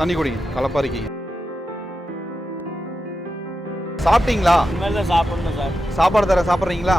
தண்ணி குடிங்க கலப்பாரிக்கிங்க சாப்பிட்டீங்களா? இனிமேல் தான் சாப்பிடணும் சார். சாப்பாடு தர சாப்பிட்றீங்களா?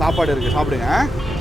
சாப்பாடு இருக்கு சாப்பிடுங்க.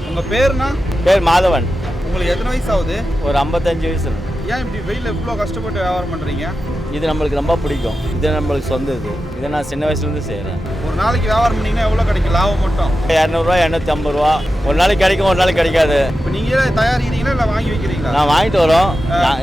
உங்கள் பேருனா பேர் மாதவன். உங்களுக்கு எத்தனை வயசு ஆகுது? ஒரு ஐம்பத்தஞ்சு வயசு இருக்கு. ஏன் இப்படி வெயிலில் இவ்வளோ கஷ்டப்பட்டு வியாபாரம் பண்ணுறீங்க இது நம்மளுக்கு ரொம்ப பிடிக்கும். இது நம்மளுக்கு சொந்த இது. இதை நான் சின்ன வயசுலேருந்து செய்கிறேன் ஒரு நாளைக்கு வியாபாரம் பண்ணீங்கன்னா எவ்வளோ கிடைக்கும்? லாபம் மட்டும். இரநூறுவா இரநூத்தி ஐம்பது ரூபா ஒரு நாளைக்கு கிடைக்கும்? ஒரு நாளைக்கு கிடைக்காது. இப்போ நீங்களே தயாரிக்கிறீங்களா இல்லை வாங்கி வைக்கிறீங்களா? நான் வாங்கிட்டு வரோம்.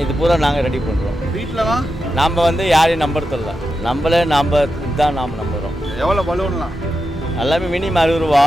இது பூரா நாங்கள் ரெடி பண்ணுறோம் வீட்டிலலாம் நாம் வந்து யாரையும் நம்புறதில்ல. நம்மளே நம்ம இதுதான் நாம் நம்புகிறோம் எவ்வளோ பலூன்லாம்? எல்லாமே மினிமம் அறுபது ரூபா.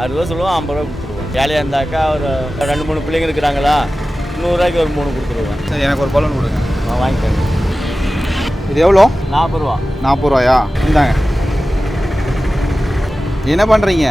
அறுபது ரூபா சொல்லுவோம் ஐம்பது ரூபா கொடுத்துருவோம். ஜாலியாக இருந்தாக்கா ஒரு ரெண்டு மூணு பிள்ளைங்க இருக்கிறாங்களா? நூறுரூவாய்க்கு ஒரு மூணு கொடுத்துருவேன் சரி எனக்கு ஒரு பலூன் கொடுங்க. நான் வாங்கிக்கோங்க. இது எவ்வளோ? நாற்பது ரூபா நாற்பது ரூபாயா இந்தாங்க என்ன பண்ணுறீங்க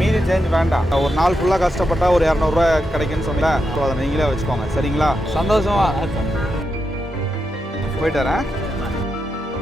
மீதி சேஞ்ச் வேண்டாம். ஒரு நாள் ஃபுல்லாக கஷ்டப்பட்டா ஒரு இரநூறுவா கிடைக்குன்னு சொன்னேன் ஸோ அதை நீங்களே வச்சுக்கோங்க. சரிங்களா? சந்தோஷமா. போயிட்டு வரேன்.